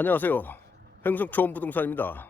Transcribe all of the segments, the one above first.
안녕하세요. 횡성초원 부동산입니다.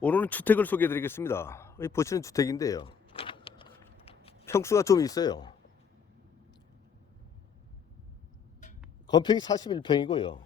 오늘은 주택을 소개해 드리겠습니다. 이 보시는 주택인데요. 평수가 좀 있어요. 건평이 41평이고요.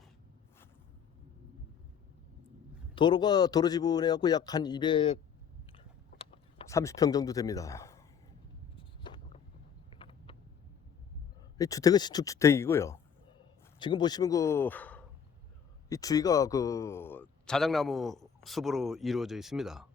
도로가 도로 지분해 갖고 약 한 230평 정도 됩니다. 이 주택은 신축 주택이고요. 지금 보시면 그 이 주위가 그 자작나무 숲으로 이루어져 있습니다.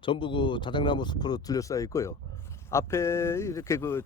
전부 그 자작나무 숲으로 둘러싸여 있고요. 앞에 이렇게 그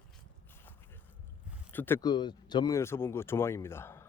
주택 그 전면에서 본 그 조망입니다.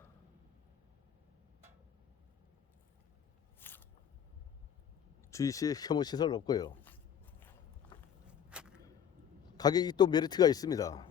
주위시에 혐오 시설 없고요. 가격이 또 메리트가 있습니다.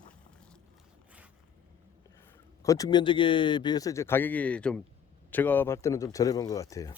건축 면적에 비해서 이제 가격이 좀 제가 봤을 때는 좀 저렴한 것 같아요.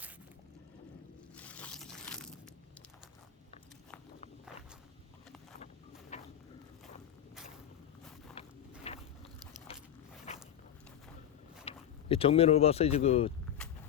이 정면을 봐서 이제 그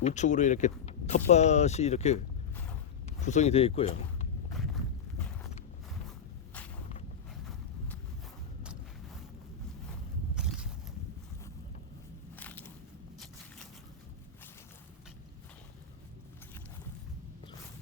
우측으로 이렇게 텃밭이 이렇게 구성이 되어 있고요.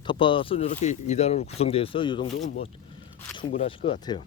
텃밭은 이렇게 2단으로 구성되어 있어 이 정도면 뭐 충분하실 것 같아요.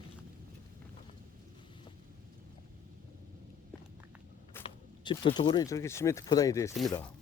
집 저쪽으로는 이렇게 시멘트 포장이 되어 있습니다.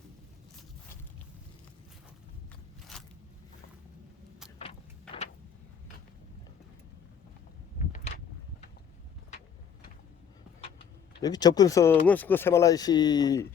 여기 접근성은 그 세말라이시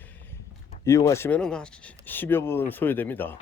이용하시면은 한 10여 분 소요됩니다.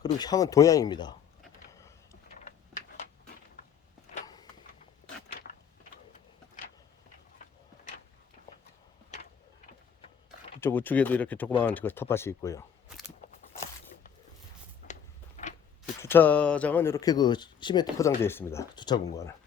그리고 향은 동향입니다. 이쪽 우측에도 이렇게 조그마한 그 텃밭이 있고요. 이 주차장은 이렇게 그 시멘트 포장되어 있습니다. 주차 공간은.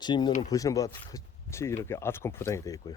진입로는 보시는 바와 같이 이렇게 아스콘 포장이 되어 있고요.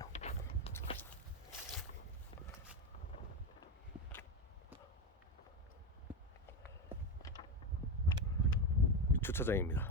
주차장입니다.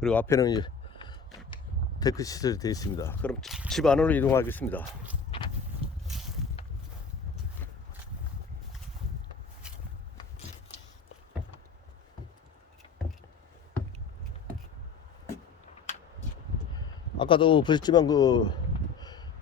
그리고 앞에는 데크 시설이 되어 있습니다. 그럼 집 안으로 이동하겠습니다. 아까도 보셨지만 그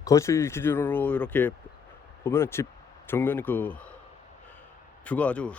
거실 기준으로 이렇게 보면은 집 정면 그 뷰가 아주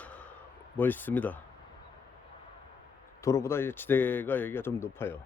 멋있습니다. 도로보다 이 지대가 여기가 좀 높아요.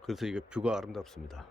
그래서 이게 뷰가 아름답습니다.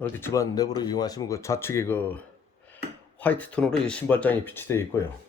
이렇게 집안 내부로 이용하시면 그 좌측에 그 화이트 톤으로 이 신발장이 비치되어 있고요.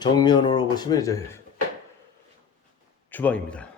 정면으로 보시면 이제 주방입니다.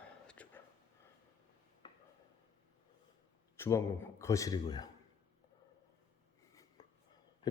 주방 거실이고요.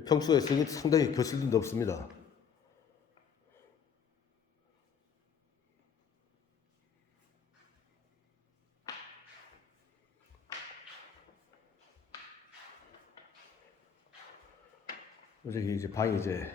평수가 있으니 상당히 거실도 넓습니다. 여기 이제 방이 이제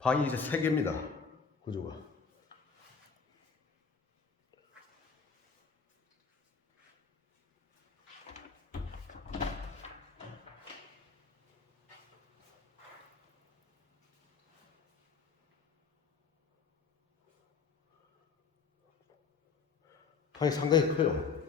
방이 이제 세 개입니다. 구조가. 방이 상당히 커요.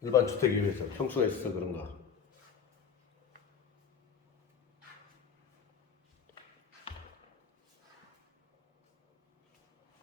일반 주택에 비해서 평수가 있어서 그런가.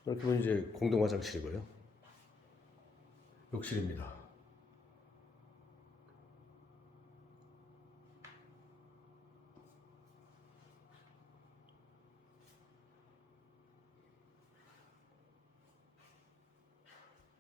이렇게 보면 이제 공동 화장실이고요. 욕실입니다.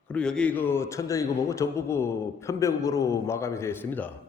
그리고 여기 그 천장이고 뭐고 전부 그 편백으로 마감이 되어 있습니다.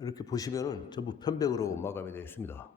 이렇게 보시면은 전부 편백으로 마감이 되어 있습니다.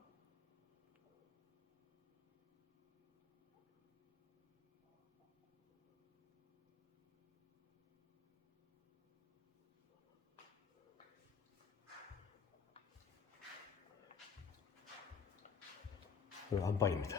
그리고 안방입니다.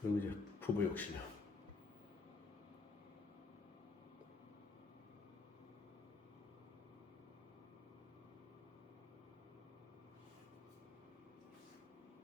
그리고 이제 부부 욕실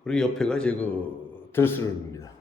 그리고 옆에가 이제 그 드레스룸입니다.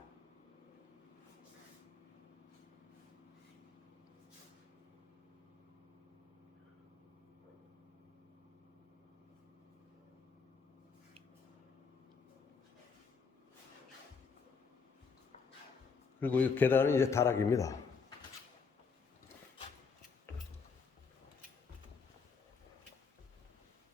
그리고 이 계단은 이제 다락입니다.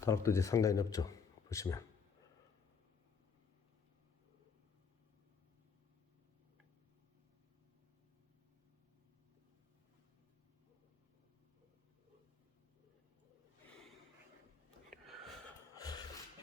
다락도 이제 상당히 넓죠. 보시면.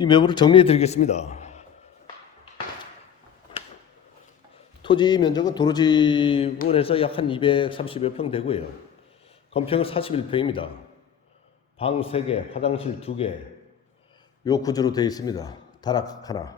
이 매물을 정리해 드리겠습니다. 토지 면적은 도로집을 해서 약 한 230여 평 되고요. 건평은 41평입니다. 방 3개, 화장실 2개, 요 구조로 되어 있습니다. 다락 하나.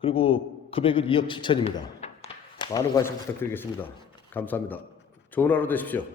그리고 금액은 2억 7천입니다. 많은 관심 부탁드리겠습니다. 감사합니다. 좋은 하루 되십시오.